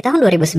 Di tahun 2019,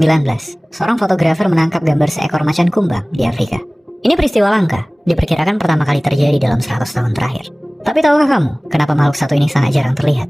seorang fotografer menangkap gambar seekor macan kumbang di Afrika. Ini peristiwa langka, diperkirakan pertama kali terjadi dalam 100 tahun terakhir. Tapi tahukah kamu, kenapa makhluk satu ini sangat jarang terlihat?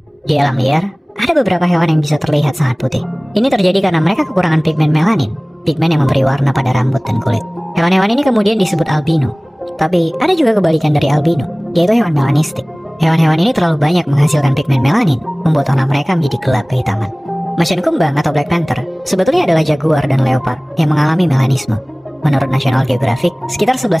Di alam liar, ada beberapa hewan yang bisa terlihat sangat putih. Ini terjadi karena mereka kekurangan pigmen melanin, pigmen yang memberi warna pada rambut dan kulit. Hewan-hewan ini kemudian disebut albino. Tapi ada juga kebalikan dari albino, yaitu hewan melanistik. Hewan-hewan ini terlalu banyak menghasilkan pigmen melanin, membuat warna mereka menjadi gelap kehitaman. Macan kumbang atau Black Panther sebetulnya adalah jaguar dan leopard yang mengalami melanisme. Menurut National Geographic, sekitar 11%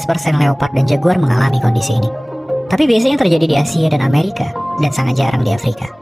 leopard dan jaguar mengalami kondisi ini. Tapi biasanya terjadi di Asia dan Amerika, dan sangat jarang di Afrika.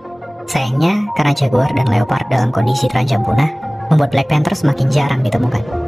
Sayangnya, karena jaguar dan leopard dalam kondisi terancam punah, membuat Black Panther semakin jarang ditemukan.